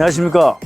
안녕하십니까.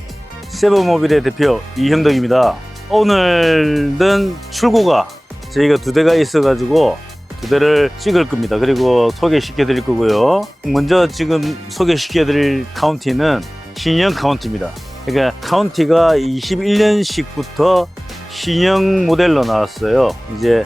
세븐모빌의 대표 이형덕입니다. 오늘은 출고가 저희가 두 대가 있어 가지고 두 대를 찍을 겁니다. 그리고 소개시켜 드릴 거고요. 먼저 지금 소개시켜 드릴 카운티는 신형 카운티입니다. 그러니까 카운티가 21년식부터 신형 모델로 나왔어요. 이제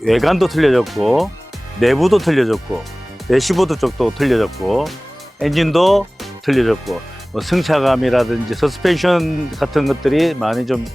외관도 틀려졌고 내부도 틀려졌고 대시보드 쪽도 틀려졌고 엔진도 틀려졌고 뭐 승차감이라든지 서스펜션 같은 것들이 많이 좀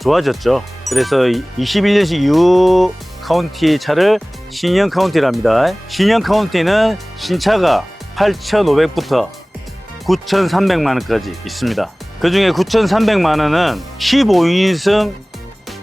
좋아졌죠. 그래서 21년식 U 카운티 차를 신형 카운티랍니다. 신형 카운티는 신차가 8,500부터 9,300만 원까지 있습니다. 그 중에 9,300만 원은 15인승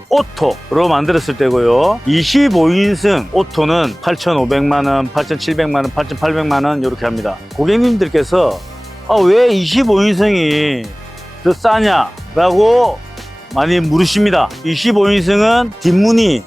오토로 만들었을 때고요. 25인승 오토는 8,500만 원, 8,700만 원, 8,800만 원 이렇게 합니다. 고객님들께서 아, 왜 25인승이 더 싸냐라고 많이 물으십니다. 25인승은 뒷문이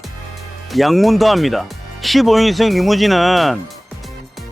양문도 합니다. 15인승 리무진은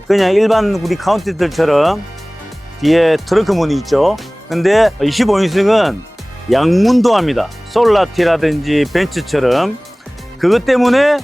그냥 일반 우리 카운티들처럼 뒤에 트렁크 문이 있죠. 근데 25인승은 양문도 합니다. 솔라티라든지 벤츠처럼 그것 때문에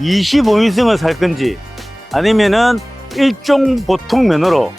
25인승을 살 건지 아니면은 일종 보통 면허로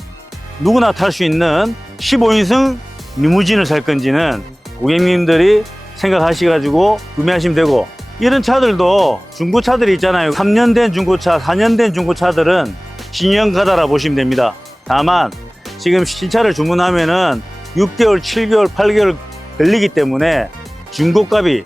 누구나 탈 수 있는 15인승 리무진을 살 건지는 고객님들이 생각하셔가지고 구매하시면 되고 이런 차들도 중고차들이 있잖아요. 3년 된 중고차 4년 된 중고차들은 신형가다라 보시면 됩니다. 다만 지금 신차를 주문하면은 6개월 7개월 8개월 걸리기 때문에 중고값이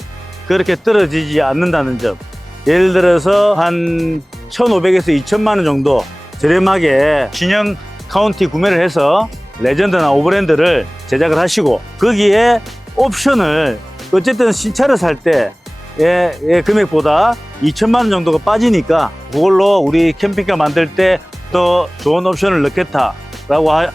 그렇게 떨어지지 않는다는 점. 예를 들어서 한 1,500에서 2천만 원 정도 저렴하게 신형 카운티 구매를 해서 레전드나 오브랜드를 제작을 하시고 거기에 옵션을 어쨌든 신차를 살때 예, 예, 금액보다 2천만 원 정도가 빠지니까 그걸로 우리 캠핑카 만들 때 더 좋은 옵션을 넣겠다라고 하,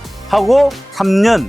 하고 3년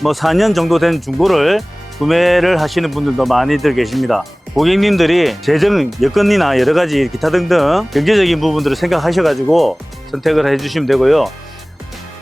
뭐 4년 정도 된 중고를 구매를 하시는 분들도 많이들 계십니다. 고객님들이 재정 여건이나 여러 가지 기타 등등 경제적인 부분들을 생각하셔가지고 선택을 해주시면 되고요.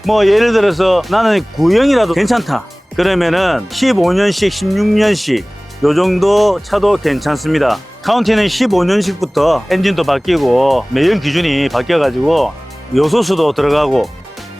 뭐 예를 들어서 나는 구형이라도 괜찮다. 그러면은 15년씩, 16년씩 요 정도 차도 괜찮습니다. 카운티는 15년씩부터 엔진도 바뀌고 매연 기준이 바뀌어 가지고 요소수도 들어가고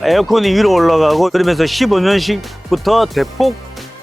에어컨이 위로 올라가고 그러면서 15년씩부터 대폭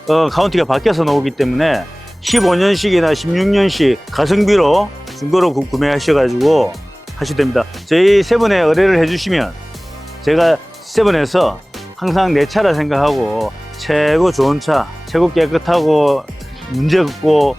어, 카운티가 바뀌어서 나오기 때문에 15년씩이나 16년씩 가성비로 중고로 구- 구매하셔가지고 하셔도 됩니다. 저희 세분에 의뢰를 해주시면 제가 세븐에서 항상 내 차라 생각하고 최고 좋은 차, 최고 깨끗하고 문제 없고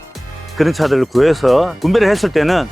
그런 차들을 구해서 분배를 했을 때는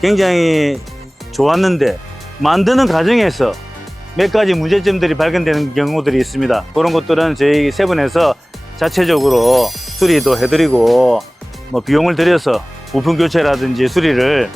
굉장히 좋았는데 만드는 과정에서 몇 가지 문제점들이 발견되는 경우들이 있습니다. 그런 것들은 저희 세븐에서 자체적으로 수리도 해드리고 뭐 비용을 들여서 부품 교체라든지 수리를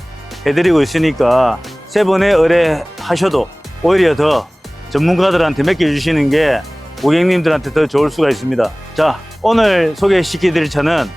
해드리고 있으니까 세븐에 의뢰하셔도 오히려 더 전문가들한테 맡겨주시는 게 고객님들한테 더 좋을 수가 있습니다. 자, 오늘 소개시켜드릴 차는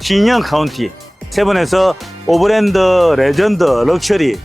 신형 카운티 세븐에서 오브랜드, 레전드, 럭셔리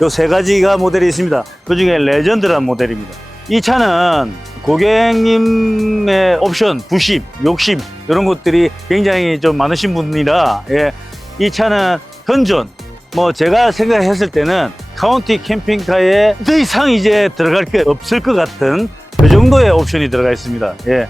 요 세 가지가 모델이 있습니다. 그 중에 레전드란 모델입니다. 이 차는 고객님의 옵션, 부심, 욕심 이런 것들이 굉장히 좀 많으신 분이라 예, 이 차는 현존 뭐 제가 생각했을 때는 카운티 캠핑카에 더 이상 이제 들어갈 게 없을 것 같은 그 정도의 옵션이 들어가 있습니다. 예.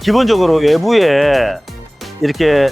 기본적으로 외부에 이렇게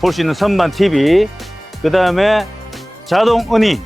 볼 수 있는 선반 TV, 그 다음에 자동 어닝,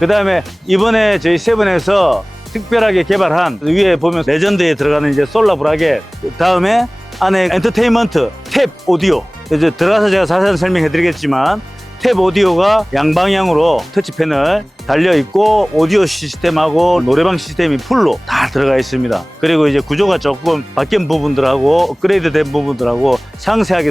그 다음에 이번에 저희 세븐에서 특별하게 개발한 위에 보면 레전드에 들어가는 이제 솔라 브라켓, 그 다음에 안에 엔터테인먼트 탭 오디오. 이제 들어가서 제가 자세히 설명해 드리겠지만 탭 오디오가 양방향으로 터치펜을 달려 있고 오디오 시스템하고 노래방 시스템이 풀로 다 들어가 있습니다. 그리고 이제 구조가 조금 바뀐 부분들하고 업그레이드 된 부분들하고 상세하게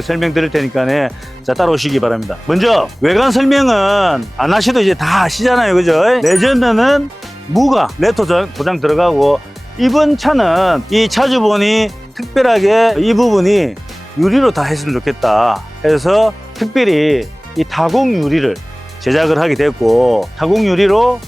설명드릴 테니까 자 따라오시기 바랍니다. 먼저 외관 설명은 안 하셔도 이제 다 아시잖아요. 그죠? 레전드는 무가 레토 도장 들어가고 이번 차는 이 차주분이 특별하게 이 부분이 유리로 다 했으면 좋겠다 해서 특별히 이 타공 유리를 제작을 하게 됐고 타공 유리로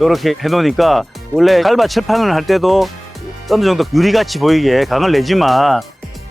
이렇게 해놓으니까 원래 갈바 칠판을 할 때도 어느 정도 유리같이 보이게 강을 내지만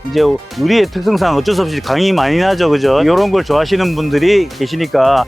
이제 유리의 특성상 어쩔 수 없이 강이 많이 나죠, 그죠? 이런 걸 좋아하시는 분들이 계시니까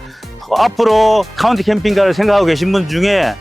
앞으로 카운티 캠핑카를 생각하고 계신 분 중에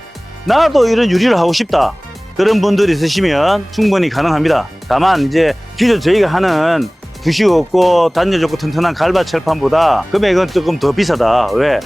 나도 이런 유리를 하고 싶다. 그런 분들 있으시면 충분히 가능합니다. 다만 이제 기존 저희가 하는 부식 없고 단열 좋고 튼튼한 갈바 철판보다 금액은 조금 더 비싸다. 왜?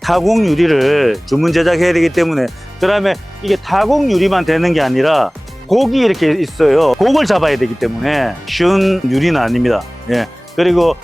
타공 유리를 주문 제작해야 되기 때문에 그 다음에 이게 타공 유리만 되는 게 아니라 곡이 이렇게 있어요. 곡을 잡아야 되기 때문에 쉬운 유리는 아닙니다. 예. 그리고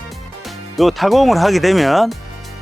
요 타공을 하게 되면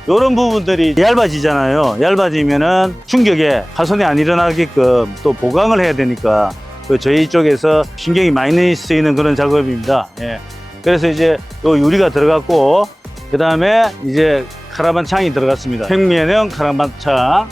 이런 부분들이 얇아지잖아요. 얇아지면은 충격에 파손이 안 일어나게끔 또 보강을 해야 되니까 그 저희 쪽에서 신경이 많이 쓰이는 그런 작업입니다. 예. 그래서 이제 요 유리가 들어갔고 그 다음에 이제 카라반 창이 들어갔습니다. 평면형 카라반 창.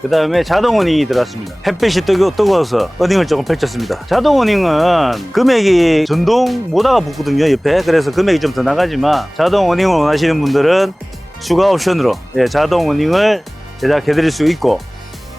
그 다음에 자동 어닝이 들어갔습니다. 햇빛이 뜨거, 뜨거워서 어닝을 조금 펼쳤습니다. 자동 어닝은 금액이 전동 모다가 붙거든요, 옆에. 그래서 금액이 좀 더 나가지만 자동 어닝을 원하시는 분들은 추가 옵션으로 예, 자동 어닝을 제작해 드릴 수 있고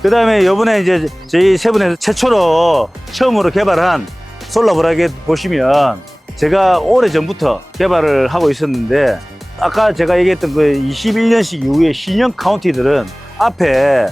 그 다음에 요번에 이제 저희 세분에서 최초로 처음으로 개발한 솔라 브라켓 보시면 제가 오래 전부터 개발을 하고 있었는데 아까 제가 얘기했던 그 21년식 이후의 신형 카운티들은 앞에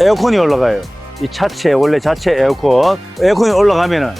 에어컨이 올라가요. 이 차체, 원래 자체 에어컨. 에어컨이 올라가면은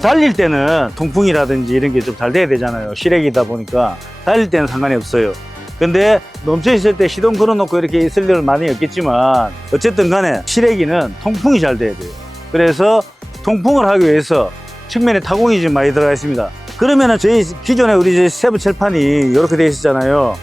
달릴 때는 통풍이라든지 이런 게 좀 잘 돼야 되잖아요. 실외기다 보니까 달릴 때는 상관이 없어요. 근데 넘쳐 있을 때 시동 걸어놓고 이렇게 있을 일은 많이 없겠지만 어쨌든 간에 실외기는 통풍이 잘 돼야 돼요. 그래서 통풍을 하기 위해서 측면에 타공이 좀 많이 들어가 있습니다. 그러면은 저희 기존에 우리 세부 철판이 이렇게 돼 있었잖아요.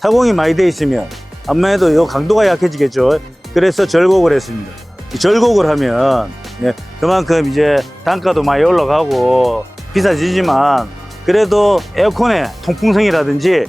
타공이 많이 돼 있으면 아무래도 요 강도가 약해지겠죠. 그래서 절곡을 했습니다. 이 절곡을 하면 예, 그만큼 이제 단가도 많이 올라가고 비싸지지만 그래도 에어컨의 통풍성이라든지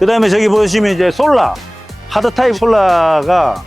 그 다음에 저기 보시면 이제 솔라 하드 타입 솔라가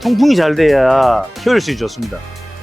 통풍이 잘 돼야 효율성이 좋습니다.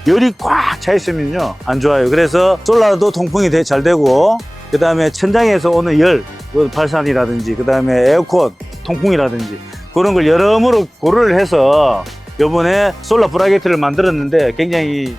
열이 꽉 차 있으면요 안 좋아요. 그래서 솔라도 통풍이 되- 잘 되고 그 다음에 천장에서 오는 열그 발산이라든지 그 다음에 에어컨 통풍이라든지 그런 걸 여러모로 고려를 해서 요번에 솔라 브라켓을 만들었는데 굉장히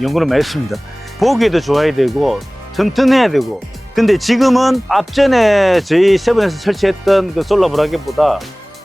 연구를 많이 했습니다. 보기에도 좋아야 되고 튼튼해야 되고 근데 지금은 앞전에 저희 세븐에서 설치했던 그 솔라 브라켓보다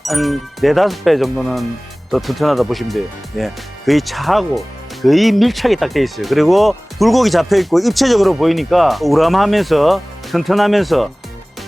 한 네다섯 배 정도는 더 튼튼하다 보시면 돼요. 예. 거의 차하고 거의 밀착이 딱 돼 있어요. 그리고 굴곡이 잡혀 있고 입체적으로 보이니까 우람하면서 튼튼하면서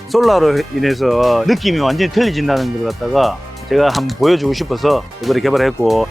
솔라로 인해서 느낌이 완전히 틀려진다는 걸 갖다가 제가 한번 보여주고 싶어서 이번에 개발했고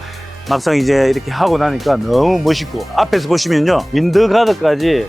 막상 이제 이렇게 하고 나니까 너무 멋있고 앞에서 보시면요 윈드 가드까지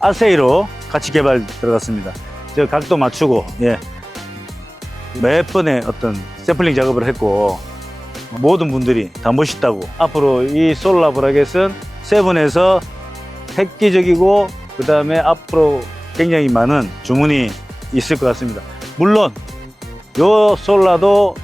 아세이로 같이 개발 들어갔습니다. 저 각도 맞추고 예. 몇 번의 어떤 샘플링 작업을 했고 모든 분들이 다 멋있다고 앞으로 이 솔라 브라켓은 세븐에서 획기적이고 그 다음에 앞으로 굉장히 많은 주문이 있을 것 같습니다. 물론 요 솔라도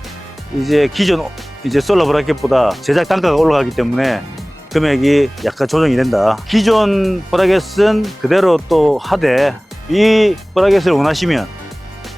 이제 기존 이제 솔라 브라켓보다 제작 단가가 올라가기 때문에 금액이 약간 조정이 된다. 기존 브라켓은 그대로 또 하되 이 브라켓을 원하시면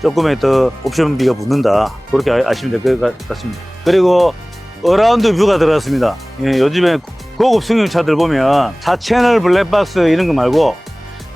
조금의 더 옵션비가 붙는다. 그렇게 아- 아시면 될 것 같습니다. 그리고 어라운드 뷰가 들어갔습니다. 예, 요즘에 고급 승용차들 보면 4채널 블랙박스 이런 거 말고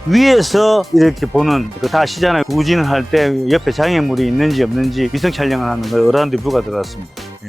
위에서 이렇게 보는 그다 아시잖아요. 구진을 할 때 옆에 장애물이 있는지 없는지 위성 촬영을 하는 거 어라운드 뷰가 들어갔습니다. 예.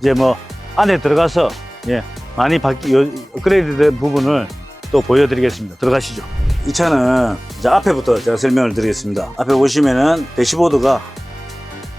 이제 뭐 안에 들어가서 예, 많이 바뀌 요- 업그레이드된 부분을 또 보여드리겠습니다. 들어가시죠. 이 차는 앞에부터 제가 설명을 드리겠습니다. 앞에 보시면은 대시보드가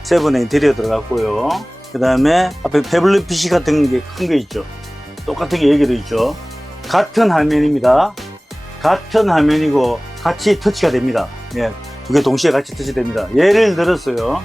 세븐의 인테리어 들어갔고요. 그 다음에 앞에 패블릿 PC 같은 게 큰 게 있죠. 똑같은 게 여기도 있죠. 같은 화면입니다. 같은 화면이고 같이 터치가 됩니다. 예, 두 개 동시에 같이 터치됩니다. 예를 들었어요.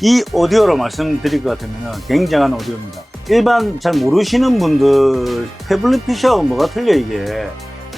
이 오디오로 말씀드릴 것 같으면 굉장한 오디오입니다. 일반 잘 모르시는 분들 패블릿 PC하고 뭐가 틀려 이게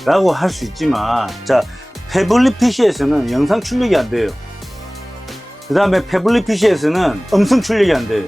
라고 할 수 있지만 자 패블릿 PC에서는 영상 출력이 안 돼요. 그 다음에 패블릿 PC에서는 음성 출력이 안 돼요.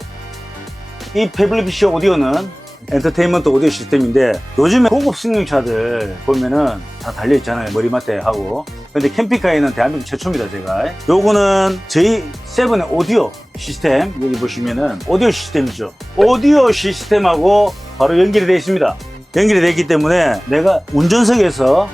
이 PC 오디오는 엔터테인먼트 오디오 시스템인데 요즘에 고급 승용차들 보면은 다 달려 있잖아요 머리맡에 하고. 근데 캠핑카에는 대한민국 최초입니다 제가. 요거는 저희 세븐의 오디오 시스템 여기 보시면은 오디오 시스템이죠. 오디오 시스템하고 바로 연결이 되어 있습니다. 연결이 되어 있기 때문에 내가 운전석에서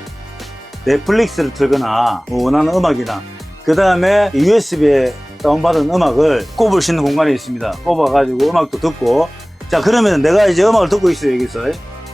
넷플릭스를 틀거나 뭐 원하는 음악이나 그 다음에 USB에 다운받은 음악을 꼽을 수 있는 공간이 있습니다. 꼽아가지고 음악도 듣고. 자, 그러면 내가 이제 음악을 듣고 있어요, 여기서.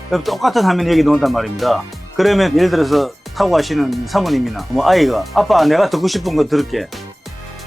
그럼 똑같은 화면이 여기 나온단 말입니다. 그러면 예를 들어서 타고 가시는 사모님이나 뭐 아이가 아빠 내가 듣고 싶은 거 들을게.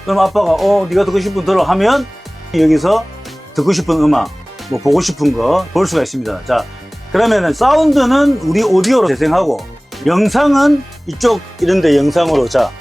그럼 아빠가 어 네가 듣고 싶은 거 들어 하면 여기서 듣고 싶은 음악 뭐 보고 싶은 거 볼 수가 있습니다. 자 그러면은 사운드는 우리 오디오로 재생하고 영상은 이쪽 이런데 영상으로 자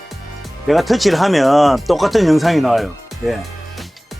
내가 터치를 하면 똑같은 영상이 나와요. 예.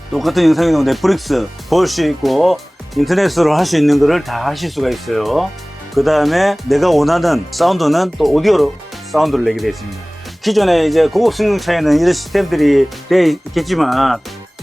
똑같은 영상이 나오고 넷플릭스 볼 수 있고 인터넷으로 할 수 있는 거를 다 하실 수가 있어요. 그 다음에 내가 원하는 사운드는 또 오디오로 사운드를 내게 되어 있습니다. 기존에 이제 고급 승용차에는 이런 시스템들이 되어 있겠지만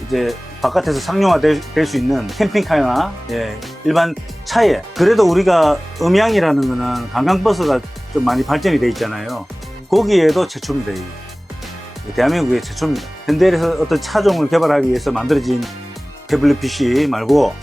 이제 바깥에서 상용화 될 수 있는 캠핑카나 예, 일반 차에 그래도 우리가 음향이라는 거는 관광버스가 좀 많이 발전이 돼 있잖아요. 거기에도 최초입니다. 대한민국의 최초입니다. 현대에서 어떤 차종을 개발하기 위해서 만들어진 WPC 말고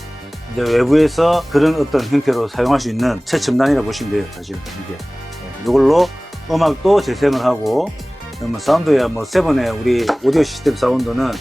이제 외부에서 그런 어떤 형태로 사용할 수 있는 최첨단이라고 보시면 돼요. 사실 이게 예, 이걸로 음악도 재생을 하고 뭐 사운드야 뭐 세븐의 우리 오디오 시스템 사운드는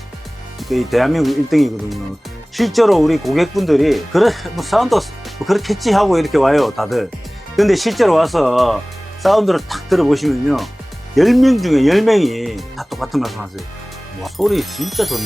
이 대한민국 1등이거든요. 실제로 우리 고객분들이 그래 뭐 사운드 뭐 그렇겠지 하고 이렇게 와요 다들. 근데 실제로 와서 사운드를 탁 들어보시면요. 10명 중에 10명이 다 똑같은 말씀 하세요. 와, 소리 진짜 좋네.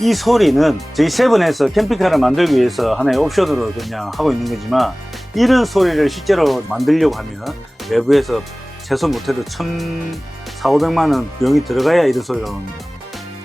이 소리는 저희 세븐에서 캠핑카를 만들기 위해서 하나의 옵션으로 그냥 하고 있는 거지만 이런 소리를 실제로 만들려고 하면 외부에서 최소 못해도 1,400만 원 비용이 들어가야 이런 소리가 나옵니다.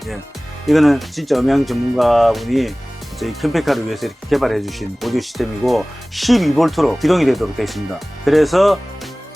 예. 이거는 진짜 음향 전문가분이 저희 캠핑카를 위해서 이렇게 개발해 주신 오디오 시스템이고 12V로 기동이 되도록 되어 있습니다. 그래서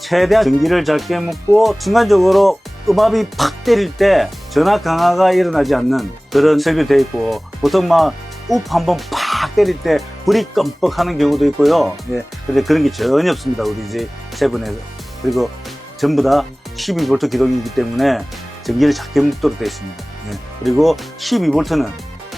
최대한 전기를 작게 묶고 순간적으로 음압이 팍 때릴 때 전압 강화가 일어나지 않는 그런 설비되어 있고 보통 막우 한번 팍 때릴 때 불이 끔뻑 하는 경우도 있고요. 예. 근데 그런 게 전혀 없습니다. 우리 이제 세븐에서. 그리고 전부 다 12V 기동이기 때문에 전기를 작게 묶도록 되어 있습니다. 예. 그리고 12V는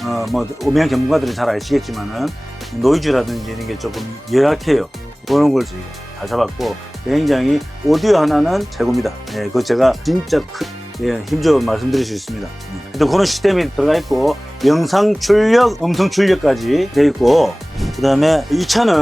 어, 뭐, 음향 전문가들은 잘 아시겠지만은, 노이즈라든지 이런 게 조금 열악해요. 그런 걸 저희가 다 잡았고, 굉장히 오디오 하나는 최고입니다. 예, 그거 제가 진짜 크, 예, 힘주어 말씀드릴 수 있습니다. 예. 하여튼 그런 시스템이 들어가 있고, 영상 출력, 음성 출력까지 돼 있고, 그 다음에 이 차는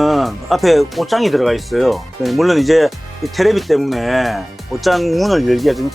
앞에 옷장이 들어가 있어요. 예, 물론 이제 이 테레비 때문에 옷장 문을 열기가 좀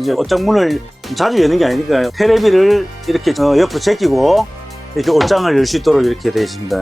이제 옷장 문을 자주 여는 게 아니니까 테레비를 이렇게 어, 옆으로 제끼고 이렇게 옷장을 열 수 있도록 이렇게 되어 있습니다.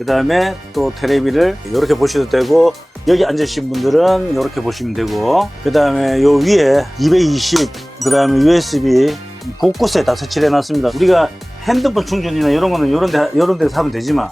그 다음에 또 테레비를 이렇게 보셔도 되고 여기 앉으신 분들은 이렇게 보시면 되고 그 다음에 요 위에 220그 다음에 USB 곳곳에 다 설치를 해놨습니다. 우리가 핸드폰 충전이나 이런 거는 이런 데, 이런 데서 하면 되지만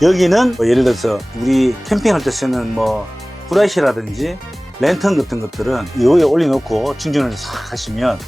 여기는 뭐 예를 들어서 우리 캠핑할 때 쓰는 뭐 프라이시라든지 랜턴 같은 것들은 여기에 올려놓고 충전을 싹 하시면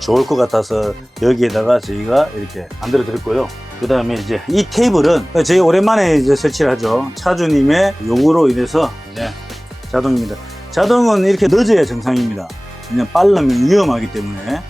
좋을 것 같아서 여기에다가 저희가 이렇게 만들어 드렸고요. 그 다음에 이제 이 테이블은 저희 오랜만에 이제 설치를 하죠. 차주님의 요구로 인해서 네, 자동입니다. 자동은 이렇게 늦어야 정상입니다. 그냥 빠르면 위험하기 때문에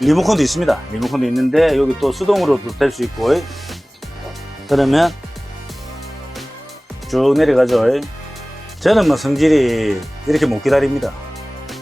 리모컨도 있습니다. 리모컨도 있는데 여기 또 수동으로도 될 수 있고 그러면 쭉 내려가죠. 저는 뭐 성질이 이렇게 못 기다립니다.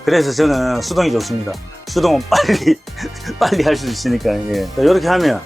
그래서 저는 수동이 좋습니다. 수동은 빨리, 빨리 할 수 있으니까, 예. 이렇게 하면,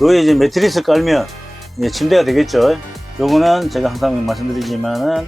여기 이제 매트리스 깔면, 예, 침대가 되겠죠. 요거는 제가 항상 말씀드리지만은,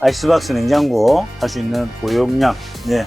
아이스박스 냉장고 할 수 있는 고용량, 예,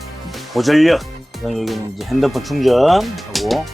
고전력. 여기는 이제 핸드폰 충전하고,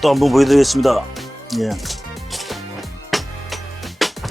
또 한번 보여드리겠습니다. 예.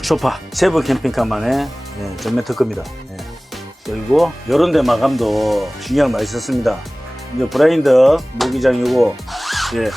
쇼파 세부 캠핑카만의 예, 전면 특급입니다. 예. 그리고 이런 데 마감도 신경을 많이 썼습니다. 이제 브라인드 모기장 이거 예,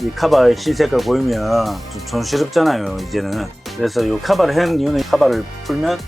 이 카바의 흰 색깔 보이면 좀 촌스럽잖아요 이제는 그래서 이 카바를 한 이유는 카바를 풀면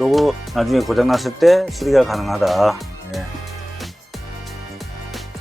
요거 나중에 고장 났을 때 수리가 가능하다 예.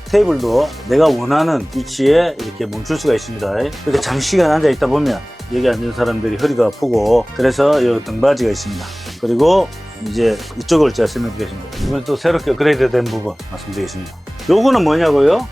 테이블도 내가 원하는 위치에 이렇게 멈출 수가 있습니다. 이렇게 장시간 앉아 있다 보면 여기 앉은 사람들이 허리도 아프고 그래서 이 등받이가 있습니다. 그리고 이제 이쪽을 제가 설명드리겠습니다. 이번에 또 새롭게 업그레이드 된 부분 말씀드리겠습니다. 요거는 뭐냐고요?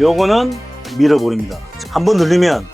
요거는 밀어버립니다. 한번 누르면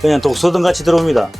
그냥 독서등 같이 들어옵니다.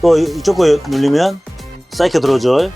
또 이- 이쪽 거 누르면 사이켜 들어오죠.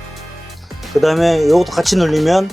그 다음에 요것도 같이 누르면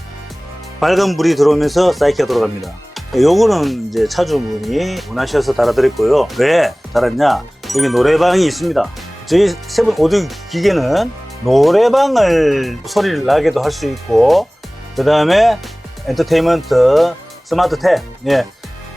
빨간 불이 들어오면서 사이키가 들어갑니다. 요거는 이제 차주분이 원하셔서 달아드렸고요. 왜 달았냐? 여기 노래방이 있습니다. 저희 세븐 오디오 기계는 노래방을 소리를 나게도 할 수 있고, 그 다음에 엔터테인먼트 스마트 탭, 예.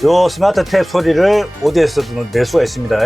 요 스마트 탭 소리를 오디오에서도 낼 수가 있습니다.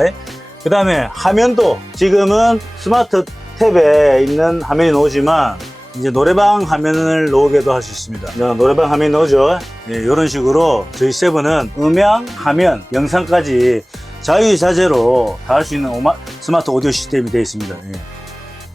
그 다음에 화면도 지금은 스마트 탭에 있는 화면이 나오지만 이제 노래방 화면을 놓게도 할 수 있습니다. 노래방 화면. 예, 이런 식으로 저희 세븐은 음향, 화면, 영상까지 자유자재로 다 할 수 있는 오마- 스마트 오디오 시스템이 되어 있습니다. 예.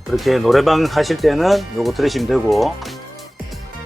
그렇게 노래방 하실 때는 요거 들으시면 되고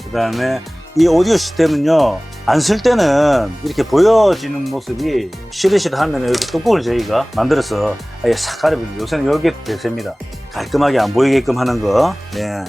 그 다음에 이 오디오 시스템은요 안 쓸 때는 이렇게 보여지는 모습이 싫으시다 하면 여기 뚜껑을 저희가 만들어서 아예 싹 가려버립니다 요새는 여기에 대세입니다. 깔끔하게 안 보이게끔 하는 거. 예.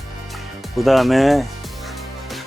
그 다음에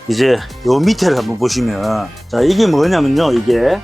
이제 요 밑에를 한번 보시면 자 이게 뭐냐면요 이게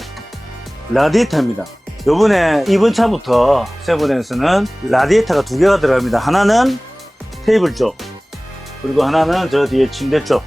라디에이터입니다. 요번에 이번 차부터 세븐에서는 라디에이터가 두 개가 들어갑니다. 하나는 테이블 쪽 그리고 하나는 저 뒤에 침대 쪽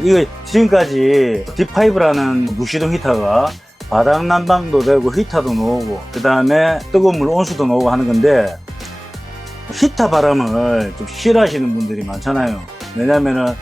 이거 지금까지 D5라는 무시동 히터가 바닥 난방도 되고 히터도 나오고 그 다음에 뜨거운 물 온수도 나오고 하는 건데 히터 바람을 좀 싫어하시는 분들이 많잖아요. 왜냐면은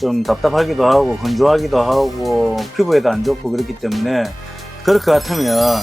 좀 답답하기도 하고 건조하기도 하고 피부에도 안 좋고 그렇기 때문에 그럴 것 같으면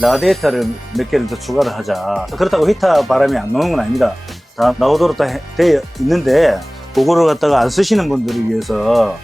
라디에이터를 몇 개를 더 추가를 하자. 그렇다고 히터 바람이 안 나오는 건 아닙니다. 다 나오도록 다 해- 되어 있는데 그거를 갖다가 안 쓰시는 분들을 위해서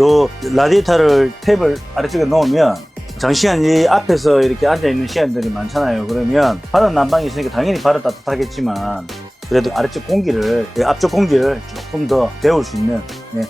요 라디에이터를 탭을 아래쪽에 놓으면 장시간 이 앞에서 이렇게 앉아 있는 시간들이 많잖아요. 그러면 바람 난방이 있으니까 당연히 발은 따뜻하겠지만 그래도 아래쪽 공기를 예, 앞쪽 공기를 조금 더 데울 수 있는 예,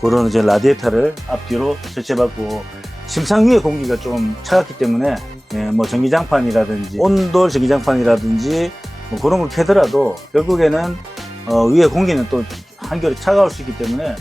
그런 이제 라디에이터를 앞뒤로 설치해봤고 심상 위의 공기가 좀 차갑기 때문에 예, 뭐 전기장판이라든지 온돌 전기장판이라든지 뭐 그런 걸 켜더라도 결국에는 어, 위에 공기는 또 한결 차가울 수 있기 때문에 예,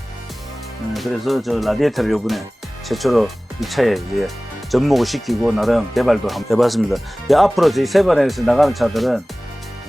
그래서 저 라디에이터를 요번에 최초로 이 차에 이제 접목을 시키고 나름 개발도 한번 해봤습니다. 앞으로 저희 세번에서 나가는 차들은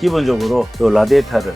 기본적으로 요 라디에이터를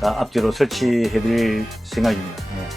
다 앞뒤로 설치해드릴 생각입니다. 예.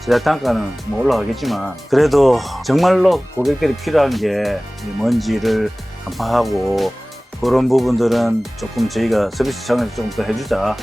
제작 단가는 뭐 올라가겠지만 그래도 정말로 고객들이 필요한 게이 먼지를 간파하고 그런 부분들은 조금 저희가 서비스 차원에서 조금 더 해주자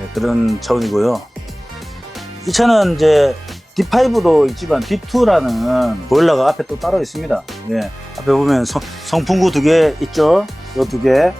예, 그런 차원이고요. 이 차는 이제 D5도 있지만 D2라는 보일러가 앞에 또 따로 있습니다. 예. 앞에 보면 성, 성풍구 두 개 있죠? 요 두 개.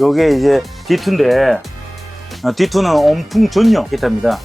요게 이제 D2인데, D2는 온풍 전용 히터입니다.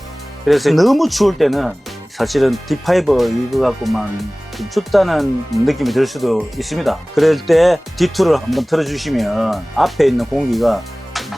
그래서 너무 추울 때는 사실은 D5 이거 갖고만 좀 춥다는 느낌이 들 수도 있습니다. 그럴 때 D2를 한번 틀어주시면 앞에 있는 공기가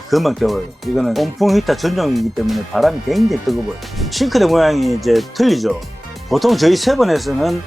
금방 데워요. 이거는 온풍 히터 전용이기 때문에 바람이 굉장히 뜨거워요. 싱크대 모양이 이제 틀리죠. 보통 저희 세번에서는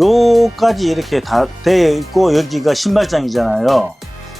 요까지 이렇게 다 되어 있고 여기가 신발장이잖아요.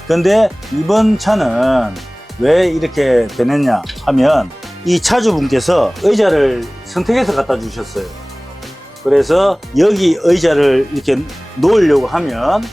근데 이번 차는 왜 이렇게 변했냐 하면 이 차주분께서 의자를 선택해서 갖다 주셨어요. 그래서 여기 의자를 이렇게 놓으려고 하면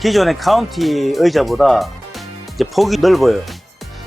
기존의 카운티 의자보다 이제 폭이 넓어요.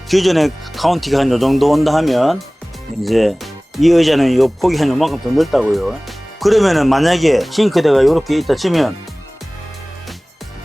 기존의 카운티가 한 요 정도 온다 하면 이제 이 의자는 요 폭이 한 요만큼 더 넓다고요. 그러면은 만약에 싱크대가 이렇게 있다 치면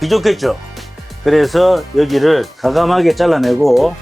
비좁겠죠. 그래서 여기를 가감하게 잘라내고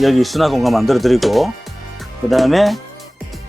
여기 수납 공간 만들어 드리고 그 다음에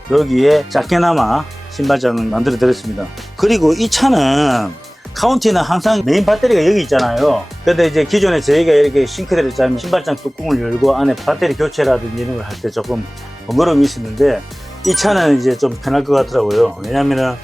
여기에 작게나마 신발장을 만들어 드렸습니다. 그리고 이 차는 카운티는 항상 메인 배터리가 여기 있잖아요. 근데 이제 기존에 저희가 이렇게 싱크대를 짜면 신발장 뚜껑을 열고 안에 배터리 교체라든지 이런 걸 할 때 조금 번거로움이 있었는데 이 차는 이제 좀 편할 것 같더라고요. 왜냐면은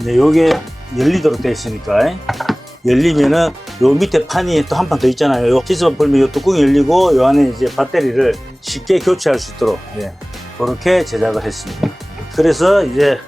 이제 요게 열리도록 되어 있으니까 열리면은 요 밑에 판이 또 한 판 더 있잖아요. 요 시스만 풀면 요 뚜껑이 열리고 요 안에 이제 배터리를 쉽게 교체할 수 있도록 예, 그렇게 제작을 했습니다. 그래서 이제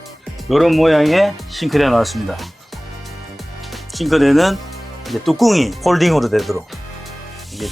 요런 모양의 싱크대가 나왔습니다. 싱크대는 이제 뚜껑이 폴딩으로 되도록 이게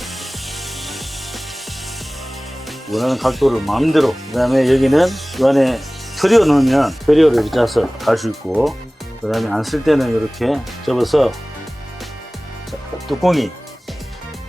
원하는 각도를 마음대로. 그 다음에 여기는 요 안에 트리오 넣으면 이렇게 짜서 갈 수 있고 그 다음에 안 쓸 때는 이렇게 접어서 자, 뚜껑이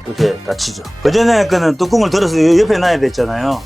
이렇게 닫히죠. 그 전에 거는 뚜껑을 들어서 요 옆에 놔야 됐잖아요.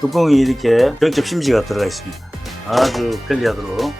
뚜껑이 이렇게 병접 심지가 들어가 있습니다. 아주 편리하도록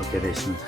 이렇게 되어 있습니다.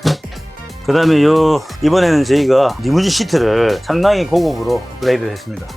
그 다음에 요, 이번에는 저희가 리무진 시트를 상당히 고급으로 업그레이드를 했습니다.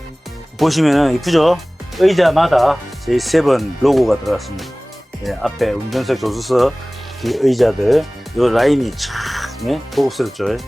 보시면은 이쁘죠? 의자마다 저희 세븐 로고가 들어갔습니다. 예, 앞에 운전석, 조수석, 이 의자들, 요 라인이 참, 예, 고급스럽죠? 예.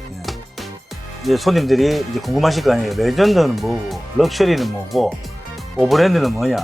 이제 손님들이 이제 궁금하실 거 아니에요. 레전드는 뭐고, 럭셔리는 뭐고, 오브랜드는 뭐냐.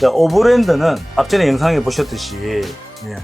자, 오브랜드는 앞전에 영상에 보셨듯이, 예,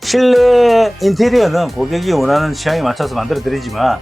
실내 인테리어는 고객이 원하는 취향에 맞춰서 만들어 드리지만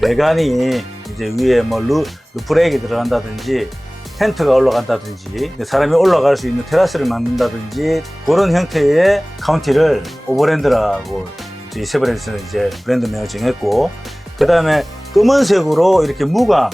외관이 이제 위에 뭐 루, 루프렉이 들어간다든지 텐트가 올라간다든지 사람이 올라갈 수 있는 테라스를 만든다든지 그런 형태의 카운티를 오버랜드라고 저희 세브랜스는 이제 브랜드명을 정했고 그 다음에 검은색으로 이렇게 무광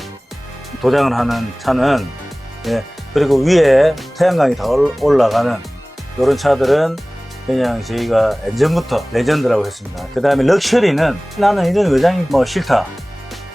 도장을 하는 차는 예, 그리고 위에 태양광이 다 올- 올라가는 이런 차들은 그냥 저희가 예전부터 레전드라고 했습니다. 그 다음에 럭셔리는 나는 이런 외장이 뭐 싫다.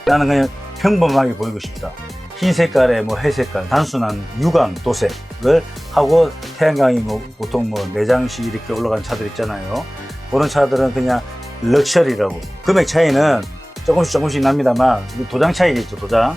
나는 그냥 평범하게 보이고 싶다. 흰 색깔에 뭐 회색깔, 단순한 유광 도색을 하고 태양광이 뭐 보통 뭐 내장식 이렇게 올라간 차들 있잖아요. 그런 차들은 그냥 럭셔리라고. 금액 차이는 조금씩 조금씩 납니다만 도장 차이겠죠, 도장.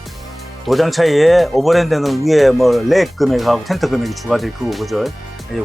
도장 차이에 오버랜드는 위에 뭐 렉 금액하고 텐트 금액이 추가될 거고, 그죠?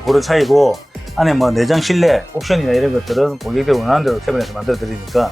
그런 차이고, 안에 뭐 내장 실내, 옵션이나 이런 것들은 고객들 원하는 대로 태블에서 만들어 드리니까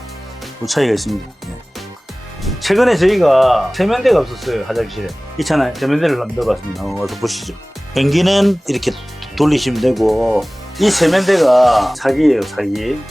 그 차이가 있습니다. 예. 최근에 저희가 세면대가 없었어요, 화장실에. 이 차는 세면대를. 한번 와서 보시죠. 변기는 이렇게 돌리시면 되고, 이 세면대가 사기예요, 사기.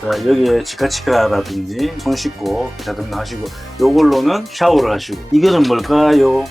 자, 여기에 치카치카라든지 손 씻고 기타 등등 하시고 요걸로는 샤워를 하시고 이거는 뭘까요?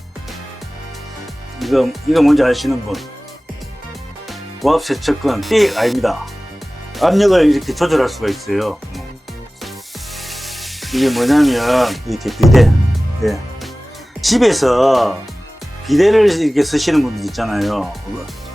이거 이거 뭔지 아시는 분? 고압 세척건 삑 아닙니다. 압력을 이렇게 조절할 수가 있어요. 음. 이게 뭐냐면 이렇게 비데. 예. 집에서 비데를 이렇게 쓰시는 분들 있잖아요.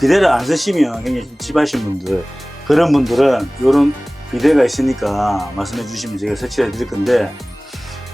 비데를 안 쓰시면 굉장히 찝하신 분들 그런 분들은 이런 비데가 있으니까 말씀해 주시면 제가 설치해 드릴 건데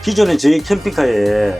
기존에 저희 캠핑카에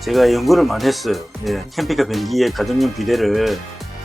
제가 연구를 많이 했어요. 예, 캠핑카 변기에 가정용 비데를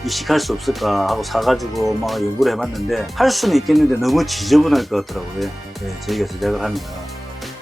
이식할 수 없을까 하고 사가지고 막 연구를 해봤는데 할 수는 있겠는데 너무 지저분할 것 같더라고요. 예, 저희가 제작을 하면.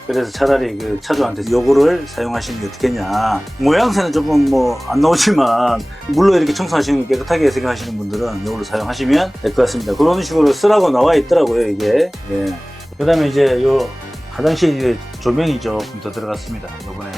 그래서 차라리 그 차주한테 요거를 사용하시는 게 어떻겠냐. 모양새는 조금 뭐 안 나오지만 물로 이렇게 청소하시는 게 깨끗하게 생각하시는 분들은 요거를 사용하시면 될 것 같습니다. 그런 식으로 쓰라고 나와 있더라고요, 이게. 예. 그 다음에 이제 요 화장실 조명이 조금 더 들어갔습니다, 요번에.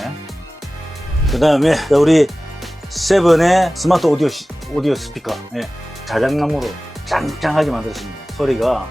그 다음에 우리 세븐의 스마트 오디오, 시- 오디오 스피커. 예. 자작나무로 짱짱하게 만들었습니다. 소리가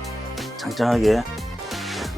짱짱하게.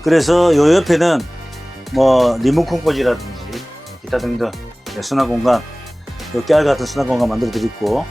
그래서 요 옆에는 뭐 리모컨 꽂이라든지 기타 등등 예, 수납 공간, 요 깨알 같은 수납 공간 만들어 드리고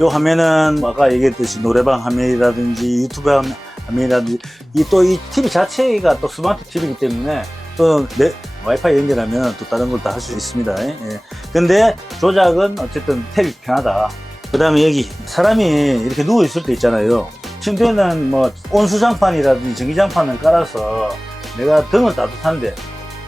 요 화면은 뭐 아까 얘기했듯이 노래방 화면이라든지 유튜브 화면- 화면이라든지 이또이 TV 자체가 또 스마트 TV이기 때문에 또 내, 와이파이 연결하면 또 다른 걸 다 할 수 있습니다. 예. 근데 조작은 어쨌든 탭이 편하다. 그 다음에 여기 사람이 이렇게 누워 있을 때 있잖아요. 침대는 뭐 온수장판이라든지 전기장판을 깔아서 내가 등은 따뜻한데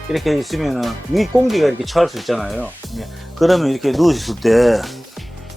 이렇게 있으면은 위 공기가 이렇게 차올 수 있잖아요. 예. 그러면 이렇게 누워 있을 때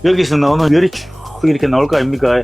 여기서 나오는 열이 쭉 이렇게 나올 거 아닙니까?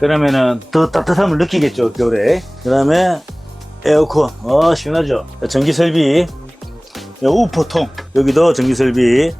그러면은 더 따뜻함을 느끼겠죠, 겨울에. 그 다음에 에어컨. 어, 시원하죠? 자, 전기 설비. 요 우포통. 여기도 전기 설비.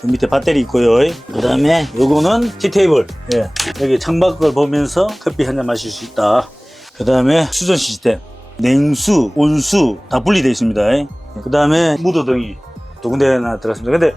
그 밑에 배터리 있고요. 그 다음에 요거는 티테이블. 예. 여기 창밖을 보면서 커피 한 잔 마실 수 있다. 그 다음에 수전 시스템. 냉수, 온수 다 분리되어 있습니다. 그 다음에 무드등이 두 군데나 들어갔습니다. 근데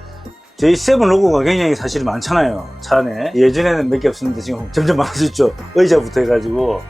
저희 세븐 로고가 굉장히 사실 많잖아요. 차 안에. 예전에는 몇 개 없었는데 지금 점점 많아졌죠. 의자부터 해가지고.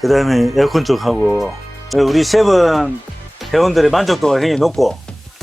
그 다음에 에어컨 쪽하고. 우리 세븐 회원들의 만족도가 굉장히 높고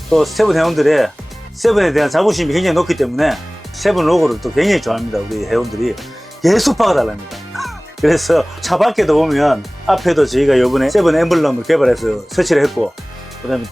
또 세븐 회원들의 세븐에 대한 자부심이 굉장히 높기 때문에 세븐 로고를 또 굉장히 좋아합니다. 우리 회원들이 계속 박아달랍니다. 그래서 차 밖에도 보면 앞에도 저희가 이번에 세븐 엠블럼을 개발해서 설치를 했고 그 다음에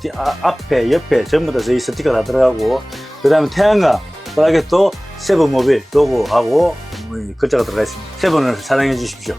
앞에 옆에 전부 다 저희 스티커 다 들어가고 그 다음에 태양광 브라켓도 세븐 모빌 로고하고 뭐 글자가 들어가 있습니다. 세븐을 사랑해 주십시오.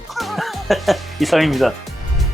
이상입니다.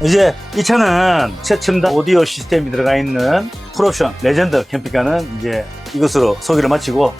이제 이 차는 최첨단 오디오 시스템이 들어가 있는 풀옵션 레전드 캠핑카는 이제 이것으로 소개를 마치고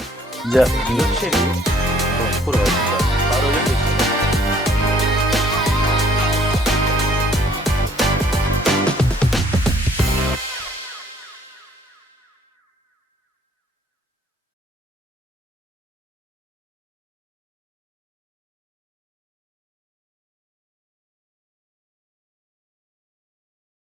이제 럭셔리 보러 가겠습니다.